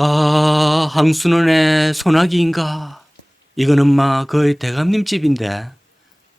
아, 항순원의 소나기인가? 이거는 마 거의 대감님 집인데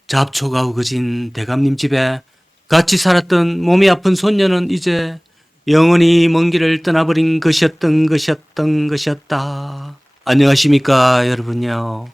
잡초가 우거진 대감님 집에 같이 살았던 몸이 아픈 손녀는 이제 영원히 먼 길을 떠나버린 것이었던 것이었던 것이었다. 안녕하십니까 여러분요.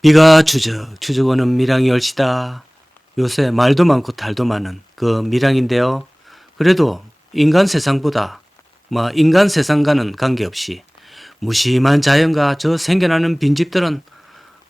비가 추적 추적 오는 밀양이 얼시다. 요새 말도 많고 달도 많은 그 밀양인데요. 그래도 인간 세상보다 뭐 인간 세상과는 관계없이 무심한 자연과 저 생겨나는 빈집들은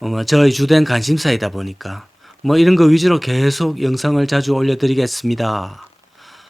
어, 저의 주된 관심사이다 보니까 뭐 이런 거 위주로 계속 영상을 자주 올려드리겠습니다.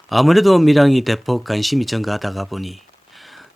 아무래도 밀양이 대폭 관심이 증가하다가 보니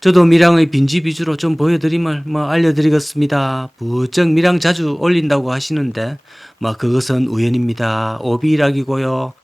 저도 밀양의 빈집 위주로 좀 보여드림을 뭐 알려드리겠습니다. 부쩍 밀양 자주 올린다고 하시는데 뭐 그것은 우연입니다. 오비락이고요.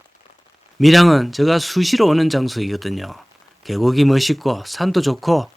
밀양은 제가 수시로 오는 장소이거든요. 계곡이 멋있고 산도 좋고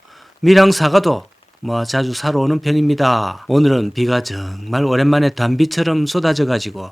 밀양 사과도 뭐 자주 사러 오는 편입니다. 오늘은 비가 정말 오랜만에 단비처럼 쏟아져 가지고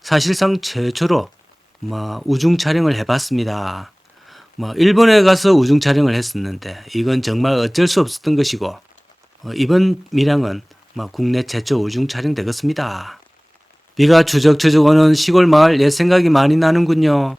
사실상 최초로 뭐 우중 촬영을 해봤습니다. 뭐 일본에 가서 우중 촬영을 했었는데 이건 정말 어쩔 수 없었던 것이고 어, 이번 밀양은 뭐 국내 최초 우중 촬영 되겠습니다. 비가 추적추적 오는 시골 마을 옛 생각이 많이 나는군요.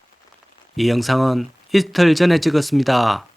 이 영상은 이틀 전에 찍었습니다.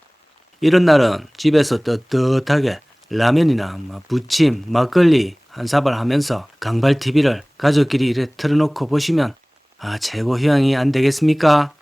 이런 날은 집에서 떳떳하게 라면이나 뭐 부침, 막걸리 한 사발 하면서 강발 TV를 가족끼리 이래 틀어놓고 보시면 아 최고 휴양이 안 되겠습니까?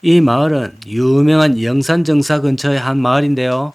이 마을은 유명한 영산정사 근처의 한 마을인데요.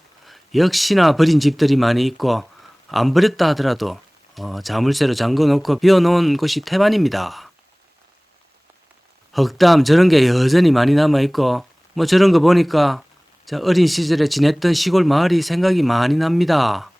역시나 버린 집들이 많이 있고 안 버렸다 하더라도 어, 자물쇠로 잠궈놓고 비워놓은 곳이 태반입니다. 흑담 저런 게 여전히 많이 남아 있고 뭐 저런 거 보니까 저 어린 시절에 지냈던 시골 마을이 생각이 많이 납니다.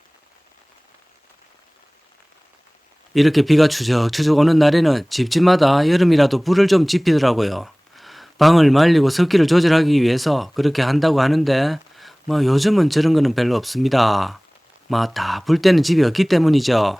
이렇게 비가 추적추적 오는 날에는 집집마다 여름이라도 불을 좀 지피더라고요. 방을 말리고 습기를 조절하기 위해서 그렇게 한다고 하는데 뭐 요즘은 저런 거는 별로 없습니다. 뭐 다 불 때는 집이 없기 때문이죠.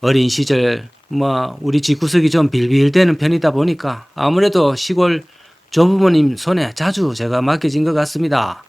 어린 시절 뭐 우리 집구석이 좀 빌빌대는 편이다 보니까 아무래도 시골 조부모님 손에 자주 제가 맡겨진 것 같습니다.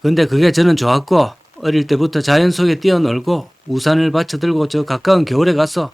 근데 그게 저는 좋았고 어릴 때부터 자연 속에 뛰어놀고 우산을 받쳐 들고 저 가까운 겨울에 가서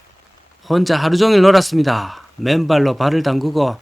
혼자 하루 종일 놀았습니다. 맨발로 발을 담그고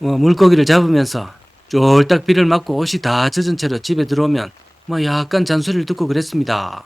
어, 물고기를 잡으면서 쫄딱 비를 맞고 옷이 다 젖은 채로 집에 들어오면 뭐 약간 잔소리를 듣고 그랬습니다.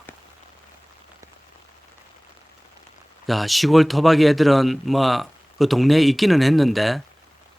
자, 시골 토박이 애들은 뭐 그 동네에 있기는 했는데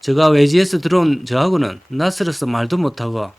제가 외지에서 들어온 저하고는 낯설어서 말도 못하고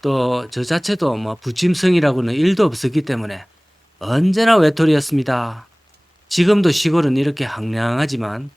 또 저 자체도 뭐 부침성이라고는 일도 없었기 때문에 언제나 외톨이였습니다. 지금도 시골은 이렇게 황량하지만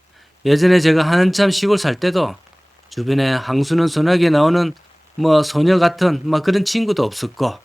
예전에 제가 한참 시골 살 때도 주변에 항수는 소나기에 나오는 뭐 소녀 같은 뭐 그런 친구도 없었고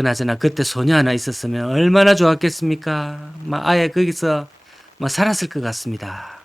그나저나 그때 소녀 하나 있었으면 얼마나 좋았겠습니까? 막 아예 거기서 막 살았을 것 같습니다.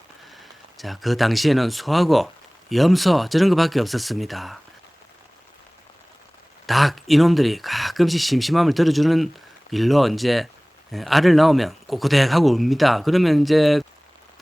자, 그 당시에는 소하고 염소 저런 거밖에 없었습니다. 닭 이놈들이 가끔씩 심심함을 들어주는 일로 이제 알을 낳으면 꼬꼬댁하고 웁니다. 그러면 이제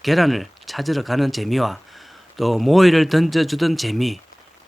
계란을 찾으러 가는 재미와 또 모이를 던져주던 재미,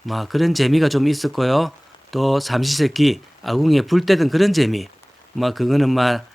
막 그런 재미가 좀 있었고요. 또 삼시세끼 아궁이에 불 때던 그런 재미, 막 그거는 막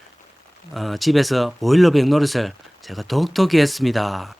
어, 집에서 보일러백 노릇을 제가 독특히 했습니다.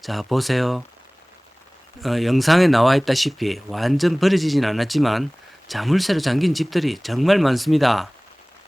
자 보세요. 어, 영상에 나와 있다시피 완전 버려지진 않았지만 자물쇠로 잠긴 집들이 정말 많습니다.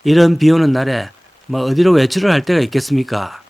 이런 비 오는 날에 뭐 어디로 외출을 할 때가 있겠습니까?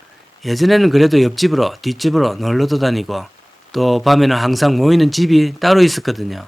예전에는 그래도 옆집으로 뒷집으로 놀러도 다니고 또 밤에는 항상 모이는 집이 따로 있었거든요.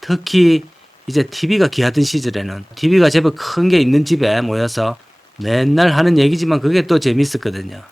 특히 이제 TV가 귀하던 시절에는 TV가 제법 큰 게 있는 집에 모여서 맨날 하는 얘기지만 그게 또 재밌었거든요.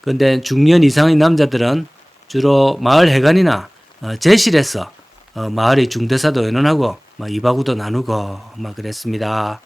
근데 중년 이상의 남자들은 주로 마을 해관이나 어, 제실에서 어, 마을의 중대사도 의논하고 막 이바구도 나누고 막 그랬습니다.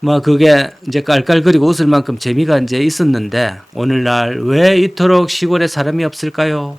뭐 그게 이제 깔깔거리고 웃을 만큼 재미가 이제 있었는데 오늘날 왜 이토록 시골에 사람이 없을까요?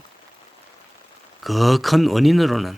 그 큰 원인으로는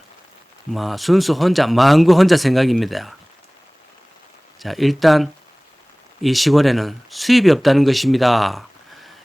뭐 순수 혼자 망구 혼자 생각입니다. 자 일단 이 시골에는 수입이 없다는 것입니다.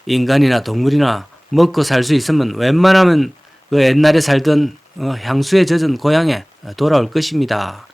인간이나 동물이나 먹고 살 수 있으면 웬만하면 그 옛날에 살던 어, 향수에 젖은 고향에 돌아올 것입니다.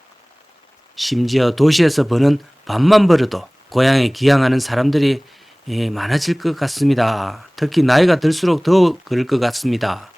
심지어 도시에서 버는 밥만 벌어도 고향에 기양하는 사람들이 예, 많아질 것 같습니다. 특히 나이가 들수록 더 그럴 것 같습니다.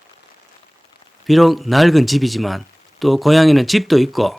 비록 낡은 집이지만 또 고향에는 집도 있고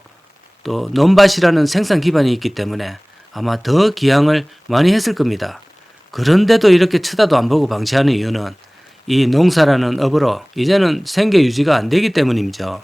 또 논밭이라는 생산 기반이 있기 때문에 아마 더 기양을 많이 했을 겁니다. 그런데도 이렇게 쳐다도 안 보고 방치하는 이유는 이 농사라는 업으로 이제는 생계 유지가 안 되기 때문이죠.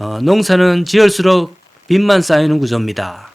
어, 농사는 지을수록 빚만 쌓이는 구조입니다.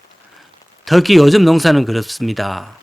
특히 요즘 농사는 그렇습니다.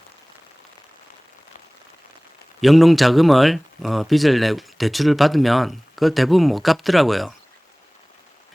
영농 자금을 어, 빚을 내 대출을 받으면 그 대부분 못 갚더라고요.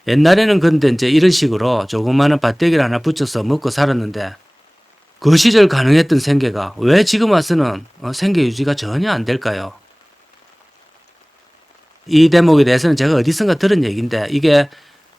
옛날에는 근데 이제 이런 식으로 조그마한 밭대기를 하나 붙여서 먹고 살았는데 그 시절 가능했던 생계가 왜 지금 와서는 어, 생계 유지가 전혀 안 될까요? 이 대목에 대해서는 제가 어디선가 들은 얘기인데 이게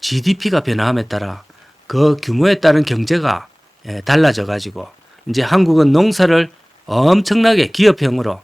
GDP가 변화함에 따라 그 규모에 따른 경제가 예, 달라져 가지고 이제 한국은 농사를 엄청나게 기업형으로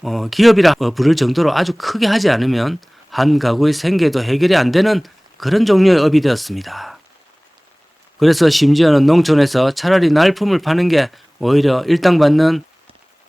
어, 기업이라 어, 부를 정도로 아주 크게 하지 않으면 한 가구의 생계도 해결이 안 되는 그런 종류의 업이 되었습니다. 그래서 심지어는 농촌에서 차라리 날품을 파는 게 오히려 일당 받는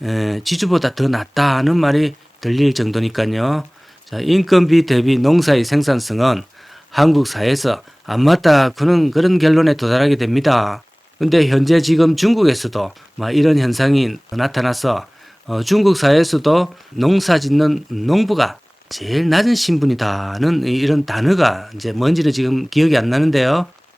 에, 지주보다 더 낫다는 말이 들릴 정도니까요. 자, 인건비 대비 농사의 생산성은 한국 사회에서 안 맞다 그런 그런 결론에 도달하게 됩니다. 근데 현재 지금 중국에서도 막 이런 현상이 나타나서 어, 중국 사회에서도 농사 짓는 농부가 제일 낮은 신분이다는 이- 이런 단어가 이제 뭔지는 지금 기억이 안 나는데요.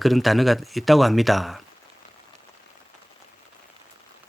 그런 단어가 있다고 합니다.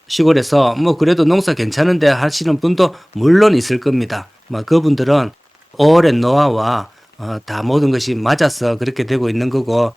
시골에서 뭐 그래도 농사 괜찮은데 하시는 분도 물론 있을 겁니다. 뭐 그분들은 오랜 노하와 어, 다 모든 것이 맞아서 그렇게 되고 있는 거고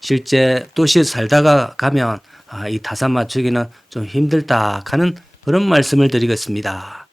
실제 도시에 살다가 가면 아, 이 타산 맞추기는 좀 힘들다 하는 그런 말씀을 드리겠습니다.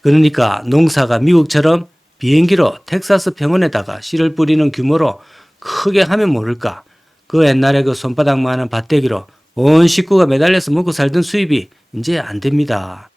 그러니까 농사가 미국처럼 비행기로 텍사스 평원에다가 씨를 뿌리는 규모로 크게 하면 모를까. 그 옛날에 그 손바닥만한 밭대기로 온 식구가 매달려서 먹고 살던 수입이 이제 안 됩니다.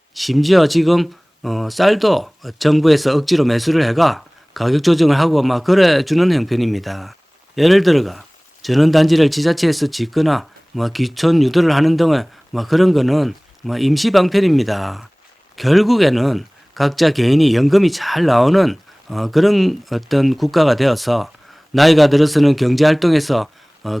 심지어 지금 어, 쌀도 정부에서 억지로 매수를 해가 가격 조정을 하고 막 그래 주는 형편입니다. 예를 들어가 전원단지를 지자체에서 짓거나 뭐 기촌 유도를 하는 등의 뭐 그런 거는 뭐 임시 방편입니다. 결국에는 각자 개인이 연금이 잘 나오는 어, 그런 어떤 국가가 되어서 나이가 들어서는 경제 활동에서 어,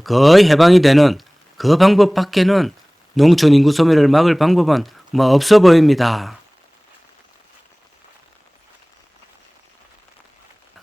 거의 해방이 되는 그 방법밖에는 농촌 인구 소멸을 막을 방법은 뭐 없어 보입니다.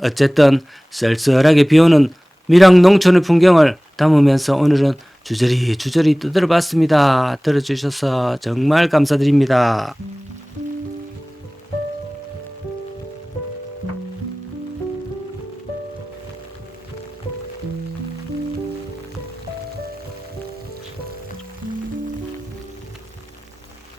어쨌든 쓸쓸하게 비오는 밀양 농촌의 풍경을 담으면서 오늘은 주저리 주저리 두드려 봤습니다. 들어주셔서 정말 감사드립니다.